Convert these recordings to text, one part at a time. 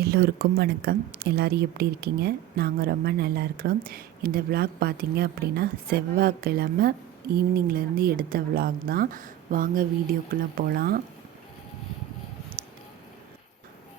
எல்லோருக்கும் வணக்கம். எல்லோரும் எப்படி இருக்கீங்க? நாங்கள் ரொம்ப நல்லா இருக்கிறோம். இந்த விளாக் பார்த்தீங்க அப்படின்னா செவ்வாய்க்கிழமை ஈவினிங்லேருந்து எடுத்த விளாக் தான். வாங்க வீடியோக்குள்ளே போகலாம்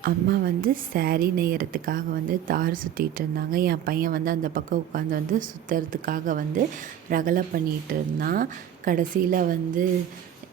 அம்மா வந்து சேரீ நெய்யறதுக்காக வந்து தார் சுற்றிட்டு இருந்தாங்க. என் பையன் வந்து அந்த பக்கம் உட்காந்து வந்து சுற்றுறதுக்காக வந்து ரகலை பண்ணிகிட்டு இருந்தான். கடைசியில் வந்து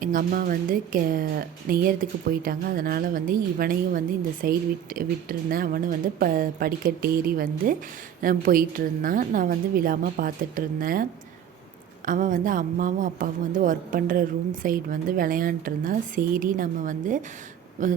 எங்கள் அம்மா வந்து கே நெய்யறதுக்கு போயிட்டாங்க. அதனால் வந்து இவனையும் வந்து இந்த சைடு விட்டு விட்டுருந்தேன். அவனும் வந்து ப படிக்கட்டேறி வந்து போயிட்டுருந்தான். நான் வந்து விழாமல் பார்த்துட்ருந்தேன் அவன் வந்து அம்மாவும் அப்பாவும் வந்து ஒர்க் பண்ணுற ரூம் சைடு வந்து விளையாண்டுருந்தான் சரி நம்ம வந்து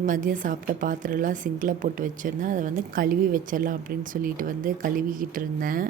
மதியம் சாப்பிட்ட பாத்திரம்லாம் சிங்கில் போட்டு வச்சுருந்தேன் அதை வந்து கழுவி வச்சிடலாம் அப்படின்னு சொல்லிட்டு வந்து கழுவிக்கிட்டு இருந்தேன்.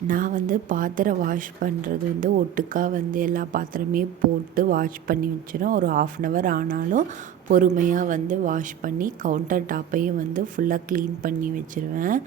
நான் வந்து பாத்திரம் வாஷ் பண்ணுறது வந்து ஒட்டுக்காக வந்து எல்லா பாத்திரமே போட்டு வாஷ் பண்ணி வச்சிடும் ஒரு ஆஃப் அன் ஹவர் ஆனாலும் பொறுமையாக வந்து வாஷ் பண்ணி கவுண்டர் டாப்பையும் வந்து ஃபுல்லாக க்ளீன் பண்ணி வச்சுருவேன்.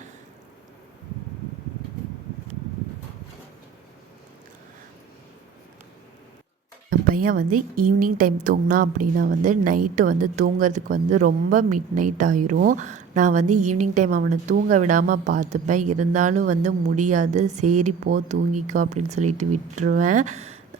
என் பையன் வந்து ஈவினிங் டைம் தூங்கினா அப்படின்னா வந்து நைட்டு வந்து தூங்குறதுக்கு வந்து ரொம்ப மிட் நைட் ஆயிரும். நான் வந்து ஈவினிங் டைம் அவனை தூங்க விடாமல் பார்த்துப்பேன். இருந்தாலும் வந்து முடியாது. சரி போ தூங்கிக்கோ அப்படின்னு சொல்லிட்டு விட்டுருவேன்.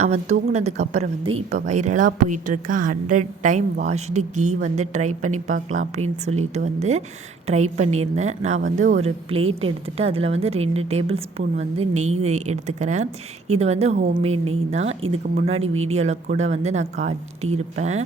அவன் தூங்கினதுக்கப்புறம் வந்து இப்போ வைரலாக போயிட்டுருக்க. ஹண்ட்ரட் டைம் வாஷ்டு கீ வந்து ட்ரை பண்ணி பார்க்கலாம் அப்படின்னு சொல்லிட்டு வந்து ட்ரை பண்ணியிருந்தேன். நான் வந்து ஒரு பிளேட் எடுத்துகிட்டு அதில் வந்து ரெண்டு டேபிள் ஸ்பூன் வந்து நெய் எடுத்துக்கிறேன். இது வந்து ஹோம்மேட் நெய் தான். இதுக்கு முன்னாடி வீடியோவில் கூட வந்து நான் காட்டியிருப்பேன்.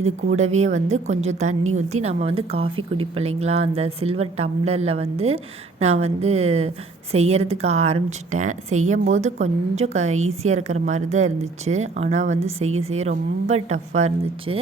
இது கூடவே வந்து கொஞ்சம் தண்ணி ஊற்றி நம்ம வந்து காஃபி குடிப்போம் இல்லைங்களா? அந்த சில்வர் டம்ளரில் வந்து நான் வந்து செய்யறதுக்கு ஆரம்பிச்சிட்டேன். செய்யும்போது கொஞ்சம் க ஈஸியாக இருக்கிற மாதிரி தான் இருந்துச்சு. ஆனால் வந்து செய்ய செய்ய ரொம்ப டஃப்பாக இருந்துச்சு.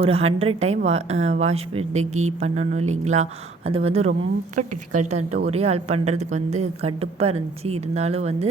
ஒரு hundred time wa wash with ghee பண்ணணும் இல்லைங்களா? அது வந்து ரொம்ப டிஃபிகல்ட்டான்ட்டு ஒரே ஆள் பண்ணுறதுக்கு வந்து கடுப்பாக இருந்துச்சு. இருந்தாலும் வந்து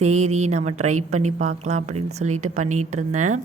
சரி நம்ம ட்ரை பண்ணி பார்க்கலாம் அப்படின்னு சொல்லிட்டு பண்ணிகிட்டு இருந்தேன்.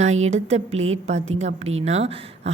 நான் எடுத்த பிளேட் பார்த்திங்க அப்படின்னா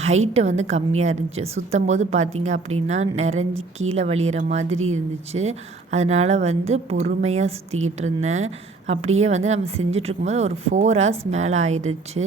ஹைட்டு வந்து கம்மியாக இருந்துச்சு. சுற்றும் போது பார்த்திங்க அப்படின்னா நிறைஞ்சி கீழே வழியிற மாதிரி இருந்துச்சு. அதனால் வந்து பொறுமையாக சுற்றிக்கிட்டு இருந்தேன். அப்படியே வந்து நம்ம செஞ்சிட்ருக்கும்போது ஒரு ஃபோர் ஹவர்ஸ் மேலே ஆயிடுச்சு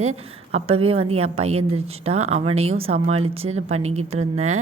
அப்போவே வந்து என் பையன் எழுந்திரிச்சிட்டான் அவனையும் சமாளித்து பண்ணிக்கிட்டு இருந்தேன்.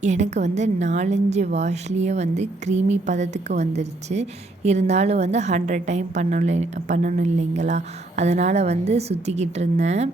எனக்கு வந்து நாலஞ்சு வாஷ்லேயே வந்து க்ரீமி பதத்துக்கு வந்துருச்சு. இருந்தாலும் வந்து ஹண்ட்ரட் டைம் பண்ணலை பண்ணணும் இல்லைங்களா? அதனால் வந்து சுற்றிக்கிட்டு இருந்தேன்.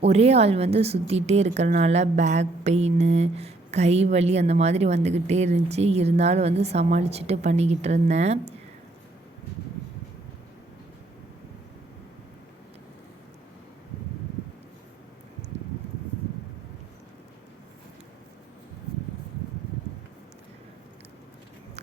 ஒரே ஆள் வந்து சுற்றிகிட்டே இருக்கிறனால பேக் பெயின் கை வலி அந்த மாதிரி வந்துக்கிட்டே இருந்துச்சு. இருந்தாலும் வந்து சமாளிச்சுட்டு பண்ணிக்கிட்டு இருந்தேன்.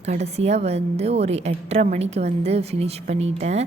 கடைசியாக வந்து ஒரு எட்டரை மணிக்கு வந்து ஃபினிஷ் பண்ணிட்டேன்.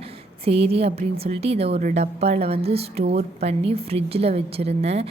சரி அப்படின்னு சொல்லிட்டு இதை ஒரு டப்பாவில் வந்து ஸ்டோர் பண்ணி ஃப்ரிட்ஜில் வச்சுருந்தேன்.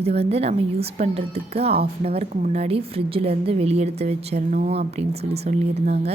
இது வந்து நம்ம யூஸ் பண்ணுறதுக்கு ஆஃப் அன் ஹவருக்கு முன்னாடி ஃப்ரிட்ஜிலேருந்து வெளியெடுத்து வச்சிடணும் அப்படின்னு சொல்லி சொல்லியிருந்தாங்க.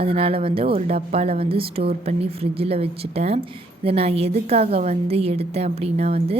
அதனால் வந்து ஒரு டப்பாவில் வந்து ஸ்டோர் பண்ணி ஃப்ரிட்ஜில் வச்சுட்டேன். இதை நான் எதுக்காக வந்து எடுத்தேன் அப்படின்னா வந்து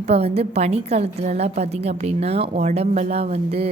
இப்போ வந்து பனிக்காலத்துலலாம் பார்த்திங்க அப்படின்னா உடம்பெல்லாம் வந்து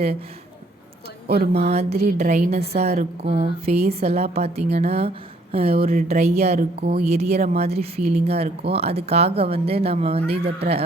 ஒரு மாதிரி ட்ரைனஸ்ஸாக இருக்கும். ஃபேஸ் எல்லாம் பார்த்திங்கன்னா ஒரு ட்ரையாக இருக்கும். எரியற மாதிரி ஃபீலிங்காக இருக்கும். அதுக்காக வந்து நம்ம வந்து இதை ட்ரை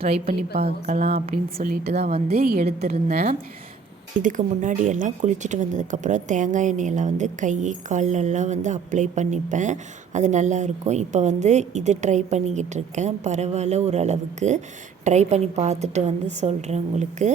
ட்ரை பண்ணி பார்க்கலாம் அப்படின்னு சொல்லிட்டு தான் வந்து எடுத்திருந்தேன். இதுக்கு முன்னாடி எல்லாம் குளிச்சுட்டு வந்ததுக்கப்புறம் தேங்காய் எண்ணெயெல்லாம் வந்து கை காலெல்லாம் வந்து அப்ளை பண்ணிப்பேன். அது நல்லாயிருக்கும் இப்போ வந்து இது ட்ரை பண்ணிக்கிட்டு இருக்கேன். பரவாயில்ல ஓரளவுக்கு ட்ரை பண்ணி பார்த்துட்டு வந்து சொல்கிறேன் உங்களுக்கு.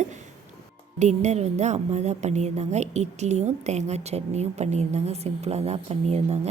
டின்னர் வந்து அம்மா தான் பண்ணியிருந்தாங்க. இட்லியும் தேங்காய் சட்னியும் பண்ணியிருந்தாங்க. சிம்பிளாக தான் பண்ணியிருந்தாங்க.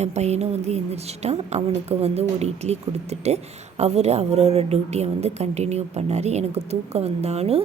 என் பையனும் வந்து எழுந்திரிச்சிட்டான் அவனுக்கு வந்து ஒரு இட்லி கொடுத்துட்டு அவர் அவரோட டியூட்டியை வந்து கண்டினியூ பண்ணார். எனக்கு தூக்கம் வந்தாலும்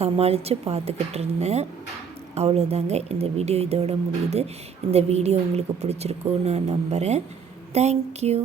சமாளித்து பார்த்துக்கிட்டு இருந்தேன். அவ்வளோதாங்க. இந்த வீடியோ இதோட முடியுது. இந்த வீடியோ உங்களுக்கு பிடிச்சிருக்குன்னு நான் நம்புகிறேன் தேங்க்யூ